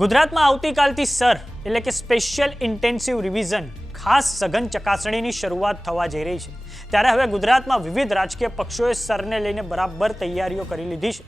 ગુજરાતમાં આવતીકાલથી સર, એટલે કે સ્પેશિયલ ઇન્ટેન્સિવ રિવિઝન, ખાસ સઘન ચકાસણીની શરૂઆત થવા જઈ રહી છે. ત્યારે હવે ગુજરાતમાં વિવિધ રાજકીય પક્ષોએ સરને લઈને બરાબર તૈયારીઓ કરી લીધી છે.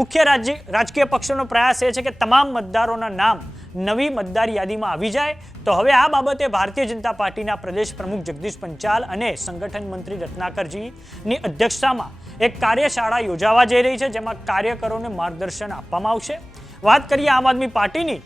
મુખ્ય રાજ્ય, રાજકીય પક્ષોનો પ્રયાસ એ છે કે તમામ મતદારોના નામ નવી મતદાર યાદીમાં આવી જાય. તો હવે આ બાબતે ભારતીય જનતા પાર્ટીના પ્રદેશ પ્રમુખ જગદીશ પંચાલ અને સંગઠન મંત્રી રત્નાકરજીની અધ્યક્ષતામાં એક કાર્યશાળા યોજાવા જઈ રહી છે, જેમાં કાર્યકરોને માર્ગદર્શન આપવામાં આવશે. વાત કરીએ આમ આદમી પાર્ટીની,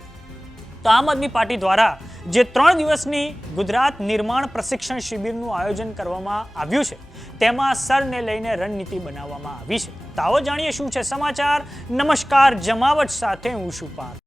તો આમ આદમી પાર્ટી દ્વારા જે ત્રણ દિવસની ગુજરાત નિર્માણ પ્રશિક્ષણ શિબિરનું આયોજન કરવામાં આવ્યું છે, તેમાં સરને લઈને રણનીતિ બનાવવામાં આવી છે. તાઓ જાણીએ શું છે સમાચાર. નમસ્કાર, જમાવટ સાથે હું છું પાર્થ.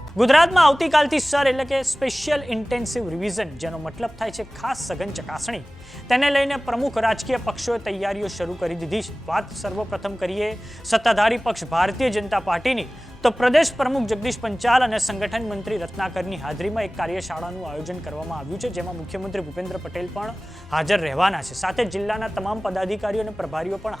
ગુજરાતમાં આવતીકાલથી સર એટલે કે સ્પેશિયલ ઇન્ટેન્સિવ રિવિઝન, જેનો મતલબ થાય છે ખાસ સઘન ચકાસણી. તેને લઈને પ્રમુખ રાજકીય પક્ષોએ તૈયારીઓ શરૂ કરી દીધી છે. વાત સર્વપ્રથમ કરીએ સત્તાધારી પક્ષ ભારતીય જનતા પાર્ટીની. તો પ્રદેશ પ્રમુખ જગદીશ પંચાલ અને સંગઠન મંત્રી રત્નાકરની હાજરીમાં એક કાર્યશાળાનું આયોજન કરવામાં આવ્યું છે, જેમાં મુખ્યમંત્રી ભૂપેન્દ્ર પટેલ પણ હાજર રહેવાના છે. સાથે જિલ્લાના તમામ પદાધિકારીઓ અને પ્રભારીઓ પણ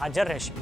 હાજર રહેશે.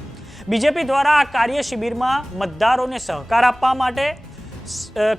બીજેપી દ્વારા આ કાર્ય શિબિરમાં મતદારોને સહકાર આપવા માટે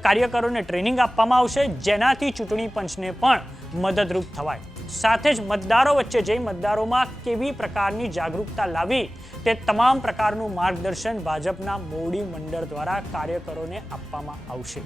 કાર્યકરોને ટ્રેનિંગ આપવામાં આવશે, જેનાથી ચૂંટણી પંચને પણ મદદરૂપ થવાય. સાથે જ મતદારો વચ્ચે જઈ મતદારોમાં કેવી પ્રકારની જાગૃતતા લાવી તે તમામ પ્રકારનું માર્ગદર્શન ભાજપના મોડી મંડળ દ્વારા કાર્યકરોને આપવામાં આવશે.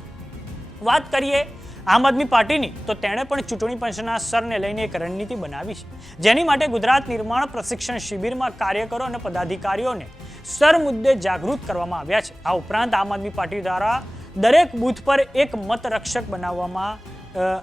વાત કરીએ આમ આદમી પાર્ટીની, તો તેણે પણ ચૂંટણી પંચના સરને લઈને એક રણનીતિ બનાવી છે. જેની માટે ગુજરાત નિર્માણ પ્રશિક્ષણ શિબિરમાં કાર્યકરો અને પદાધિકારીઓને સર મુદ્દે જાગૃત કરવામાં આવ્યા છે. આ ઉપરાંત આમ આદમી પાર્ટી દ્વારા દરેક બૂથ પર એક મતરક્ષક બનાવવામાં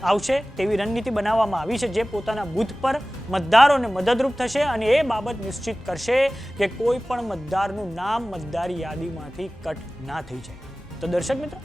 આવશે તેવી રણનીતિ બનાવવામાં આવી છે જે પોતાના બૂથ પર મતદારોને મદદરૂપ થશે અને એ બાબત નિશ્ચિત કરશે કે કોઈ પણ મતદારનું નામ મતદાર યાદીમાંથી કટ ના થઈ જાય. તો દર્શક મિત્રો,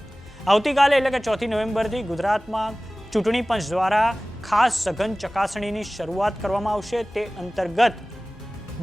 આવતીકાલે એટલે કે ચોથી નવેમ્બરથી ગુજરાતમાં ચૂંટણી પંચ દ્વારા ખાસ સઘન ચકાસણીની શરૂઆત કરવામાં આવશે. તે અંતર્ગત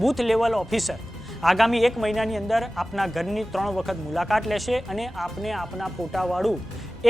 બૂથ લેવલ ઓફિસર આગામી એક મહિનાની અંદર આપના ઘરની ત્રણ વખત મુલાકાત લેશે અને આપને આપના ફોટાવાળું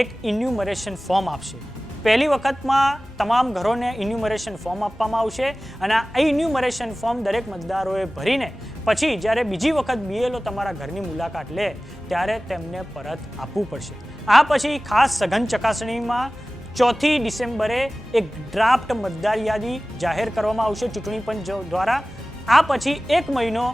એક ઇન્યુમરેશન ફોર્મ આપશે. પહેલી વખતમાં તમામ ઘરોને ઇન્યુમરેશન ફોર્મ આપવામાં આવશે અને આ ઇન્યુમરેશન ફોર્મ દરેક મતદારોએ ભરીને પછી જ્યારે બીજી વખત બીએલઓ તમારા ઘરની મુલાકાત લે ત્યારે તેમને પરત આપવું પડશે. આ પછી ખાસ સઘન ચકાસણીમાં ચોથી ડિસેમ્બરે એક ડ્રાફ્ટ મતદાર યાદી જાહેર કરવામાં આવશે ચૂંટણી પંચ દ્વારા. આ પછી એક મહિનો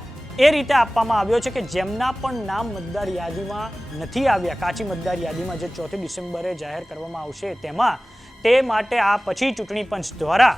એ રીતે આપવામાં આવ્યો છે કે જેમના પણ નામ મતદાર યાદીમાં નથી આવ્યા, કાચી મતદાર યાદીમાં જે ચોથી ડિસેમ્બરે જાહેર કરવામાં આવશે તેમાં, તે માટે આ પછી ચૂંટણી પંચ દ્વારા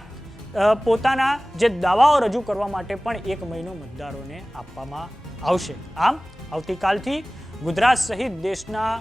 પોતાના જે દાવાઓ રજૂ કરવા માટે પણ એક મહિનો મતદારોને આપવામાં આવશે. આમ, આવતીકાલથી ગુજરાત સહિત દેશના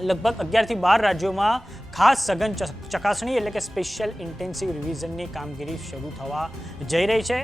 લગભગ અગિયારથી બાર રાજ્યોમાં ખાસ સઘન ચકાસણી એટલે કે સ્પેશિયલ ઇન્ટેન્સિવ રિવિઝનની કામગીરી શરૂ થવા જઈ રહી છે.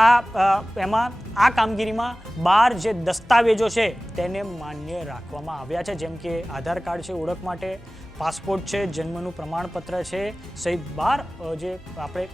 આ એમાં આ કામગીરીમાં બાર જે દસ્તાવેજો છે તેને માન્ય રાખવામાં આવ્યા છે. જેમ કે આધાર કાર્ડ છે, ઓળખ માટે પાસપોર્ટ છે, જન્મનું પ્રમાણપત્ર છે, સહિત બાર જે આપણે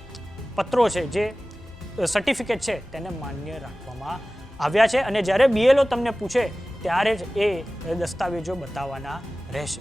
પત્રો છે, જે સર્ટિફિકેટ છે તેને માન્ય રાખવામાં આવ્યા છે. અને જ્યારે બીએલઓ તમને પૂછે, ત્યારે જ એ દસ્તાવેજો બતાવવાના રહેશે.